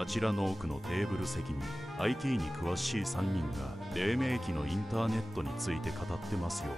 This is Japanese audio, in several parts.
あちらの奥のテーブル席に IT に詳しい3人が黎明期のインターネットについて語ってますよ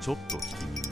ちょっと聞きに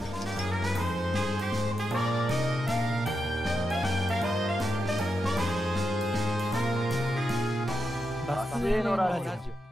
バスへのラジ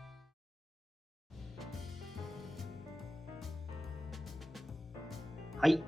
はい。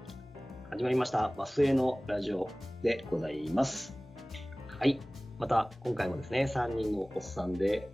始まりました。バスへのラジオでございます。はい。また、今回もですね、3人のおっさんで、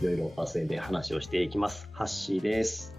いろいろバスへで話をしていきます。ハッシーです。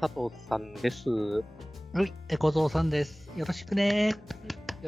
佐藤さんです。よはい、エコゾーさんです。よろしくね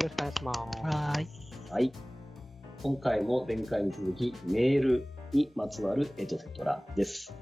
ろしくお願いします。はーい。はい。今回も前回に続き、メールにまつわるエトセトラです。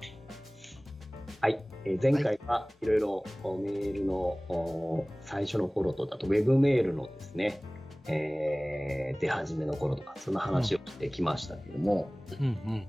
はい。えー前回はいろいろおメールのお最初の頃と、あとウェブメールのですね、えー出始めの頃とか、そんな話をしてきましたけども、うんうん。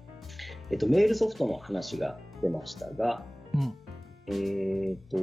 えっと、メールソフトの話が出ましたが、うん。えっと、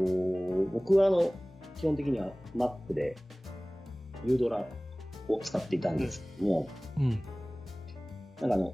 僕はあの、基本的には Mac でユードラを使っていたんですけども、うん。なんかあの、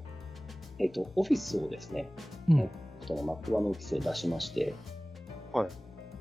えっと、オフィスをですね、うん。その Mac 版のオフィスを出しまして、はい。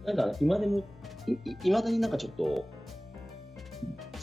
なんか今でも、い、い未だになんかちょっと、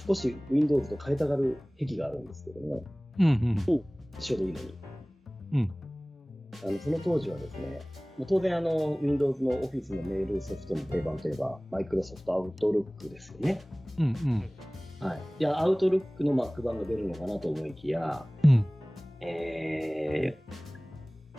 少し Windows と変えたがる癖があるんですけども、うん。一緒でいいのに。うん。あの、その当時はですね、もう当然あの、Windows の Office のメールソフトの定番といえば、Microsoft Outlook ですよね。うん。うん。はい。いや、Outlook の Mac 版が出るのかなと思いきや、うん。え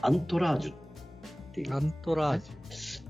ー、アントラージュっていうア、ントラージ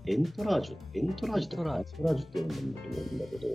エントラージュエントラージュとかアンエントトラージュって読んでるんだけど、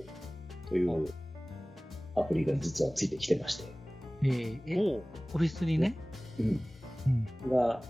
というアプリが実はついてきてまして、ュ。えー、え、オフィスにね？うん。うん。が、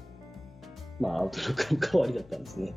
まあ、アウトロックの代わりだったんですね。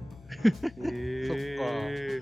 へウ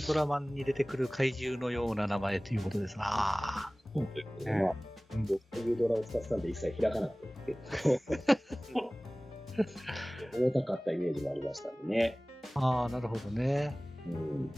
ルトラマンに出てくる怪獣のような名前ということですな。あまあ、うん僕というドラを使ってたんで一切開かなくて、重たかったイメージもありましたんでね。あー、なるほどね。うん。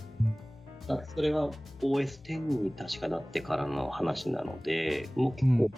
あそれは OS10 に確かなってからの話なので、もう結構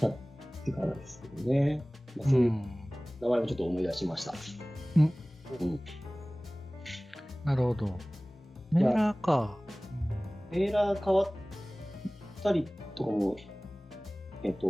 経ってからですけどね。まあ、う。そういうん名前もちょっと思い出しました。うんうん。なるほど。メーラーか。メーラー変わったりとかも、えっと、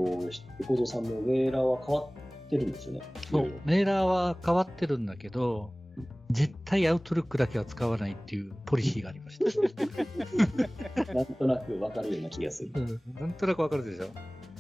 横蔵さんもメーラーは変わってるんですよね。そう、メーラーは変わってるんだけど、絶対アウトルックだけは使わないっていうポリシーがありました。なんとなくわかるような気がする。うん、なんとなくわかるでしょ、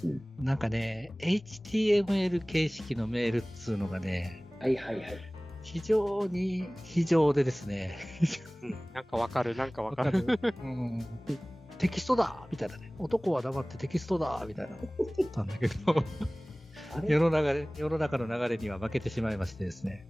うんなんかね、HTML 形式のメールっつうのがね、はいはいはい。非常に非常でですね、うんなんかわかる、なんかわわかる。うん、テキストだみたいなね。男は黙ってテキストだみたいな。言ったんだけど、世の流れ、世の中の流れには負けてしまいましてですね。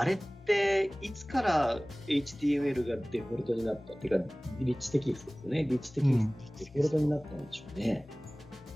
あれって、いつから HTML がデフォルトになったっていうか、リッチテキストですよね。リッチテキストデフォルトになったんでしょうね。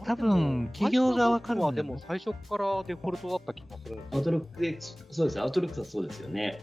多分、企業がわかるはでも最初からデフォルトだった気がするアウトロックで、そうです。アウトロックはそうですよね。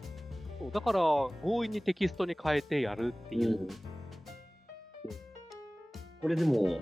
よだから、強引にテキストに変えてやるっていう。これでも、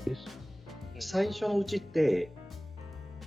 最初のうちって、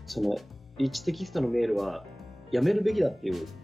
その、リッチテキストのメールはやめるべきだっていううん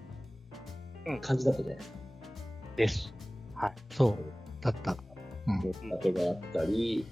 感じだったじゃないですか。です。そう、だった。うん。当てがあったり、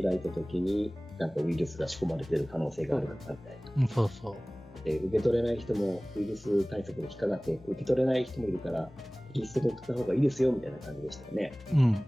開いた時になんかウイルスが仕込まれてる可能性があるみたいな。うん、そうそう。で、受け取れない人もウイルス対策に引っかかって、受け取れない人もいるから、テキストで送った方がいいですよみたいな感じでしたよね。うん。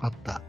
あった。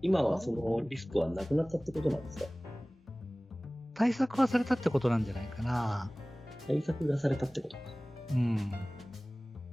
今はそのリスクはなくなったってことなんですか？対策はされたってことなんじゃないかな。対策がされたってことか。うん。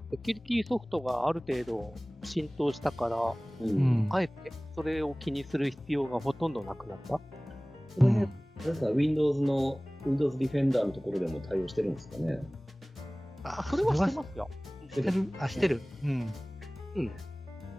セキュリティソフトがある程度浸透したから、うん。うんあえてそれを気にする必要がほとんどなくなった？これね、あれですか、Windows の、Windows Defender のところでも対応してるんですかね？あそれはしてますよ。してる？あ、してる。うん。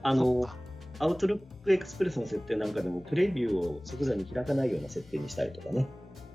あのそっか、アウトルックエクスプレスの設定なんかでも、プレビューを即座に開かないような設定にしたりとかね。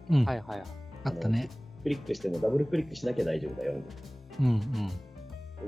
うん。はいはいはい。あったね。クリックしてもダブルクリックしなきゃ大丈夫だよ。うんうん。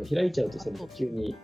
開いちゃうとそれ急に、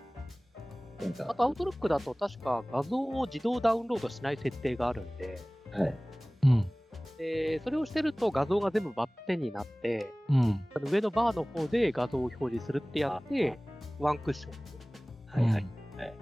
なんか、あと、アウトロックだと確か画像を自動ダウンロードしない設定があるんで、はい。うん。で、それをしてると画像が全部バッテンになって、うん。あの上のバーの方で画像を表示するってやって、ワンクッション。はいはい。うんはい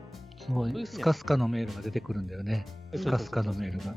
すごい、スカスカのメールが出てくるんだよね。スカスカのメールが。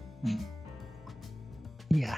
うん、いやー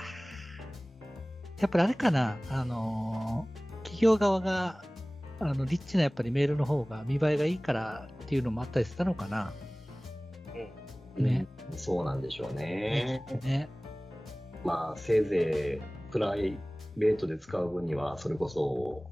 やっぱりあれかな、あのー企業側が、あの、リッチなやっぱりメールの方が見栄えがいいからっていうのもあったりしたのかな。ねうんそうなんでしょうね。ね。まあ、せいぜいプライベートで使う分には、それこそ、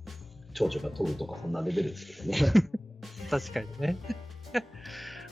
蝶々が飛ぶとか、そんなレベルですけどね。確かにね。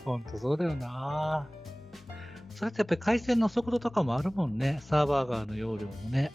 ほんとそうだよなそれってやっぱり回線の速度とかもあるもんね。サーバー側の容量もね。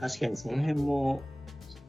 確かにその辺も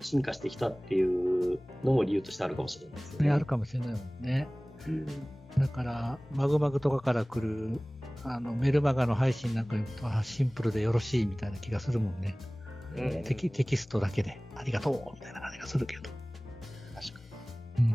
進化してきたっていうのも理由としてあるかもしれないですよね。ね、あるかもしれないもんね。うんだから、マグマグとかから来る、あの、メルマガの配信なんか読むと、あシンプルでよろしいみたいな気がするもんね。ねテキテキストだけで、ありがとうみたいな感じがするけど。確かうん。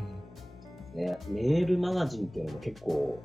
にね。メールマガジンっていうのも結構、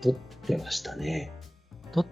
撮ってましたね。撮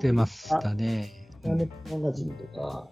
出ましたね。インターネットマガジンとか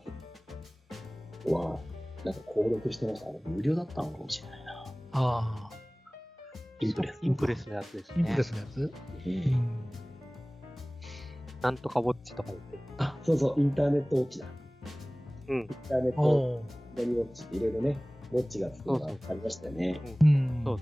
は、なんか購読してました。無料だったのかもしれないな。ああ、インプレス。インプレスのやつですねインプレ。スのやつ、ううんん、なんとかウォッチとか言って。あ、そうそう、インターネットウォッチだ。うん。インターネット何ウォッチっていろいろね、ウォッチがつくのがありましたよね。うん。そう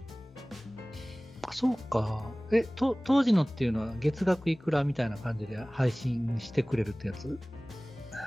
あそうか。え、と、当時のっていうのは月額いくらみたいな感じで配信してくれるってやつ？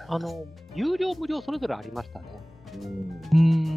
あの、有料無料それぞれありましたね。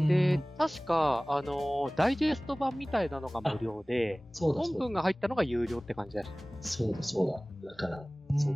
で、確か、あの、ダイジェスト版みたいなのが無料で。本文が入ったのが有料って感じでした。そうだ、そうだ。だから、うんそ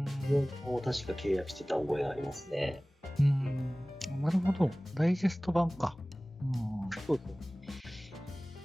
こを確か契約してた覚えがありますね。うん。なるほど。ダイジェスト版か。うんそうそう。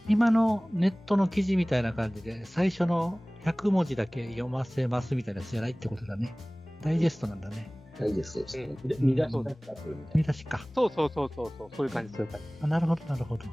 今のネットの記事みたいな感じで、最初の100文字だけ読ませますみたいなやつじゃないってことだね。ダイジェストなんだね。大事です、そうですね。うん見出しだったら来るみたい見出しか。そうそうそうそうそう、そういう感じ、そういう感じ。あなるほど、なるほど。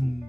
うん。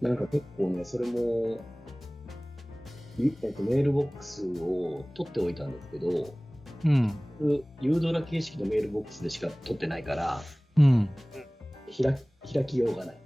な。なんか結構ね、それも、いえっと、メールボックスを取っておいたんですけど、うん。ユードラ形式のメールボックスでしか取ってないから、うん。開き開きようがない。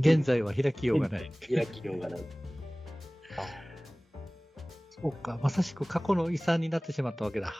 現在は開きようがない。開きようがない。そうか。まさしく過去の遺産になってしまったわけだ。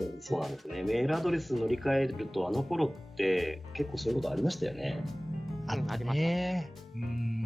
うんそうなんですね。メールアドレス乗り換えると、あの頃って結構そういうことありましたよね。うんありましたね。うん。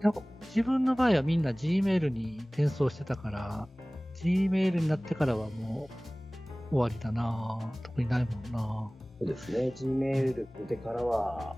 なんか自分の場合はみんな Gmail に転送してたから、Gmail になってからはもう終わりだな特にないもんなそうですね。Gmail 出てからは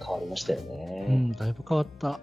変わりましたようね。ん、だいぶ変わった。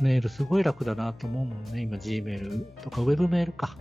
メールすごい楽だなと思うもんね、今 Gmail とか、ウェブメールか。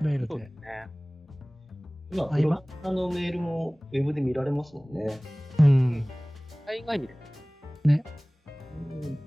メールでそうです。ね。今、あ今？あのメールもウェブで見られますもんね。うん。大概にですうん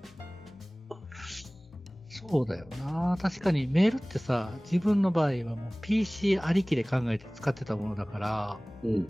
そうだよな確かにメールってさ、自分の場合はもう PC ありきで考えて使ってたものだから、うん。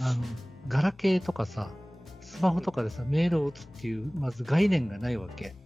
あの、ガラケーとかさ、スマホとかでさ、メールを打つっていう、まず概念がないわけ。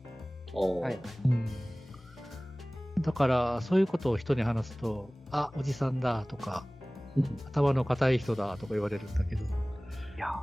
はい。うん。だから、そういうことを人に話すと、あ、おじさんだとか、頭の固い人だとか言われるんだけど。いや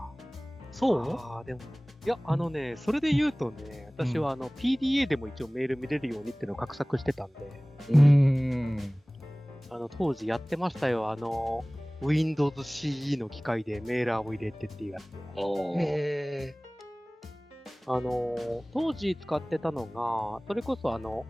そう？ああ、でも、いや、あのね、それで言うとね、私はあの、PDA でも一応メール見れるようにっていうのを画策してたんで、うーん。あの、当時やってましたよ、あの、Windows CE の機械でメーラーを入れてっていうやつ。あの、当時使ってたのが、それこそあの、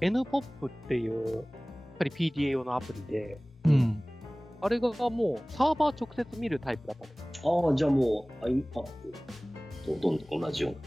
NPOP っていう、やっぱり PDA 用のアプリで、ーうん。あれがもうサーバー直接見るタイプだった。ああ、じゃあもう iPad とほとんど同じような。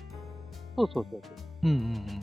そうそうそうそう。うんうん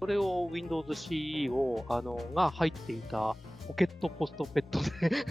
それを Windows CE を、あの、が入っていたポケットポストペットで、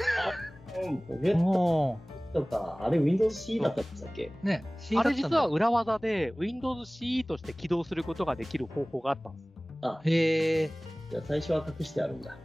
うん、ポケうん。ッおトとか、あれ Windows C だったんでしたっけ？ー。ね、あれ実は裏技で Windows CE として起動することができる方法があったんです。あ、へえ。じゃあ最初は隠してあるんだ。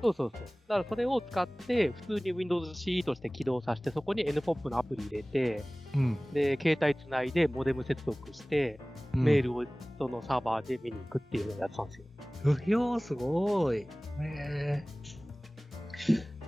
そうそうそう。だからそれを使って、普通に Windows CE として起動させて、そこに NPOP のアプリ入れて、うん。で、携帯つないでモデム接続して、メールをそのサーバーで見に行くっていうのをやってたんですよ。不評すごい。へえ。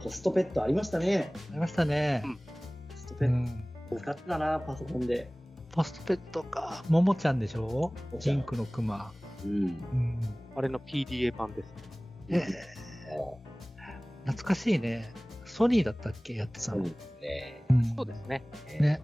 ポストペットありましたね。ありましたね。ポストペッうん。ト使ってたな、パソコンで。ポストペットか。ももちゃんでしょ？ジンクのクマ。うん。うん。あれの PDA 版です。ええ懐かしいね。ソニーだったっけ？やってたの。そうですね。うんそうですね。ね。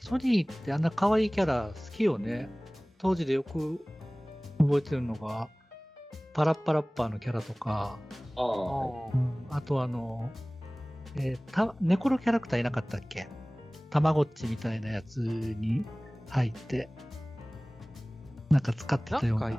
ソニーってあんな可愛いキャラ好きよね。当時でよく覚えてるのが、パラッパラッパーのキャラとか、ああ、はいあとあの、えーた、猫のキャラクターいなかったっけ？たまごっちみたいなやつに入って、なんか使ってたような。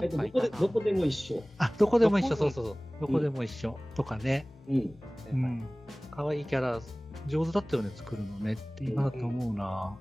どこでどこでも一緒。あ、どこでも一緒、そうそうそう。どこでも一緒とかね。うん。うん。可愛いキャラ、上手だったよね、作るのねって今だと思うな。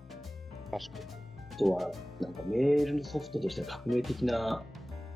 確かあとは、なんかメールのソフトとしては革命的な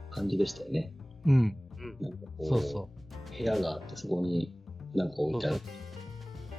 感じでしたよね。うん。に。うん。なんかこう、そうそ部屋があってそこになんか置いてある。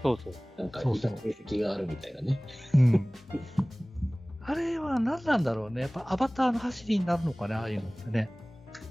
そうそう。なんかそうそう板の形跡があるみたいなね。う。うん。あれは何なんだろうね。やっぱアバターの走りになるのかね、ああいうのってね。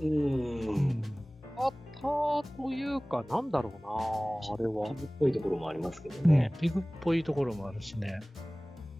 う。うんん。あったというか、なんだろうなあれは。っぽいところもありますけどねね。ピグっぽいところもあるしね。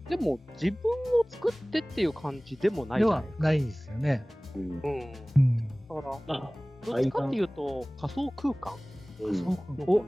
でも、自分を作ってっていう感じでもないではじゃないですか。ないですよね。うん。うん。うん。だから、まあ、どっちかっていうと、仮想空間うん。そうメかお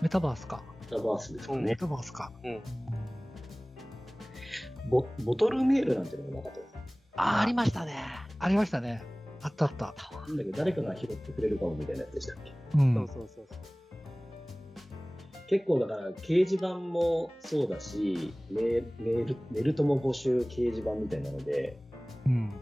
メタバースか。タバースですかうんねメ。タバースか。うんボボトルメールなんてのもなかったです。あ、ありましたね。ありましたね。あったあった。なんだけ？ど、誰かが拾ってくれるかもみたいなやつでしたっけ？うん。そうそうそうそう。結構だから、掲示板もそうだし、メール、メール、メルトも募集掲示板みたいなので、うん。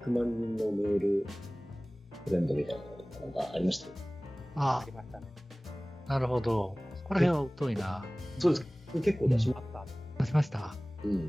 100万人のメールフレンドみたいなのとかなんかありましたよ。あありましたね。あ、なるほど。これは疎いな。そうですか。結構出しまあった。出しました？うん。うん。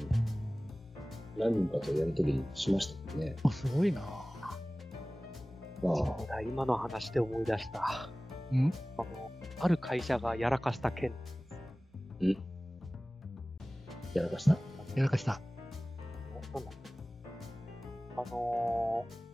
何人かとやりとりしましたもんね。あ、すごいな。まあ、そうだ、今の話で思い出した。うん？あの、ある会社がやらかした件。うん。やらかした？やらかした。なんだあのー、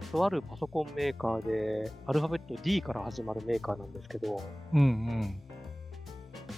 とあるパソコンメーカーで、アルファベット D から始まるメーカーなんですけど、うんうん。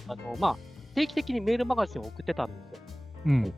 あの、まあ、定期的にメールマガジンを送ってたんですよ。うん。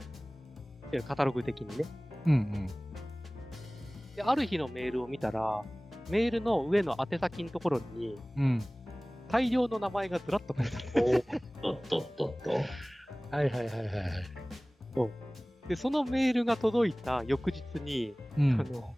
でカタログ的にね。うんうん。で、ある日のメールを見たら、メールの上の宛先のところに、うん。大量の名前がずらっと書いてある。おっとっとっとっと。はいはいはいはいはい。で、そのメールが届いた翌日に、あうん。の、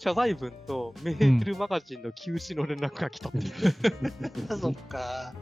謝罪文とメールマガジンの休止の連絡が来たっていう。そっか。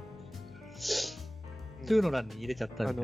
トゥーの欄に入れちゃったみ。あの、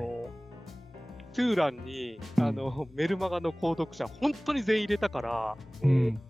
トゥーランに、あの、メルマガの購読者、本当に全員入れたから、うん。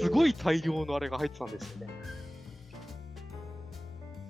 すごい大量のあれが入ってたんですよね。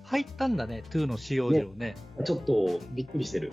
入ったんだね、トゥーの使用量ね。ちょっとびっくりしてる。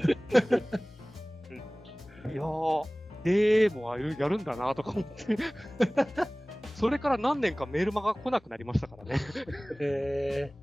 いやー、でもあるやるんだなとか思って。それから何年かメールマガ来なくなりましたからね。へえ。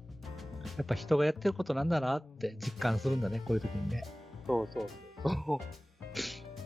やっぱ人がやってることなんだなって実感するんだね、こういう時にね。そうそうそ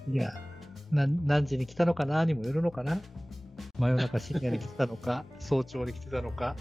う。いや、な何時に来たのかなにもよるのかな真夜中深夜に来てたのか、早朝に来てたのか。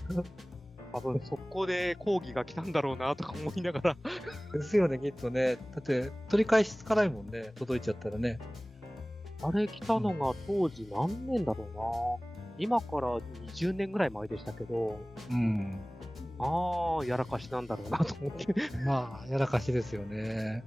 多分速攻で講義が来たんだろうなとか思いながら。ですよね、きっとね。だって、取り返しつかないもんね、届いちゃったらね。あれ来たのが当時何年だろうな。今から20年ぐらい前でしたけど、うん。ああ、やらかしなんだろうなと思って。まあ、やらかしですよね。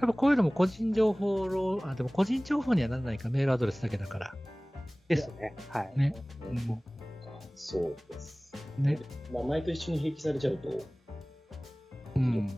やっぱこういうのも個人情報の、あ、でも個人情報にはならないか、メールアドレスだけだから。ですね。はい。ね。うんそうです。ね。名前と一緒に併記されちゃうと、うん。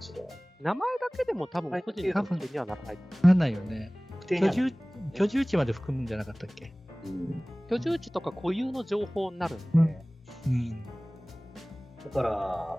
ちょっ名前だけでも多分個人の特定にはならない。ならないよね。と居住、居住地まで含むんじゃなかったっけ？うん居住地とか固有の情報になるんで、うん。だから、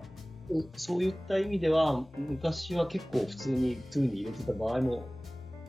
うそういった意味では、昔は結構普通に2に入れてた場合も、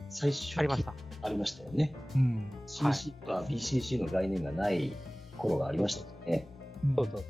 最初ありました。ありましたよね。うん。CC とか BCC の概念がない頃がありましたよね。そうそう。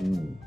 うん。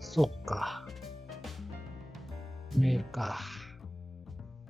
そうか。メールか。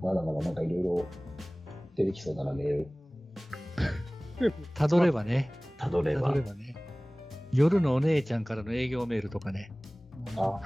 まだまだなんかいろいろ出てきそうだな、メール。たどればね。たどればね。夜のお姉ちゃんからの営業メールとかね。あ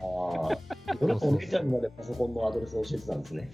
あ。俺お姉ちゃんまでパソコンのアドレスを教えてたんですね。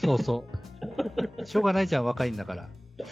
そうそう。しょうがないじゃん、若いんだから。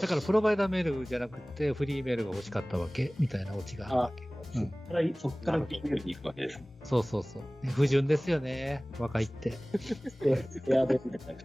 だから、プロバイダーメールじゃなくて、フリーメールが欲しかったわけみたいなオチがあるわけ。そこから、そこから B メールに行くわけです。そうそうそう。ね不純ですよね、若いって。いな感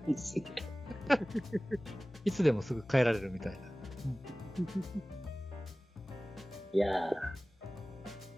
じですね。いつでもすぐ変えられるみたいな。いやー、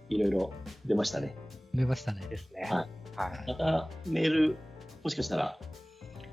いろいろ出ましたね。出ましたね。ですね。ははい。またメール、もしかしたら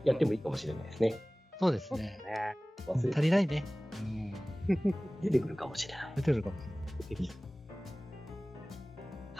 やってもいいかもしれないですね。そうですね足りないね。うん。出てくるかもしれない。出てるかもし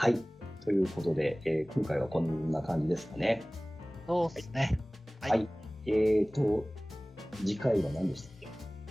はい。ということで、えー今回はこんな感じですかね。そうですね。はい。はいえーと、次回は何でしたっけ？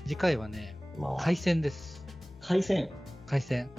次回はね、まあ、回線です。回線。回線。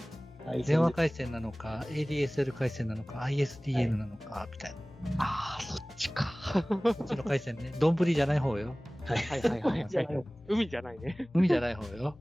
電話回線なのか、ADSL 回線なのか、ISDN なのか、みたいな。ああ、そっちか。こっちの回線ね。丼じゃない方よ。はいはいはいはい 海じゃないね。海じゃない方よ。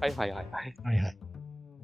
はいはいはいはい。はいはい。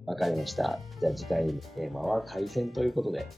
わかりました。じゃあ次回のテーマは回線ということで。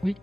はい。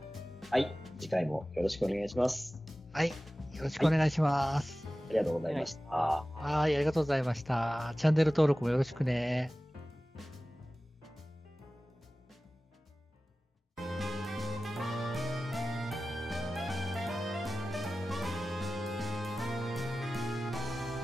はい。次回もよろしくお願いします。はい。よろしくお願いします。ありがとうございました。はい、ありがとうございました。チャンネル登録もよろしくね。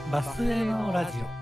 バスへのラジオ。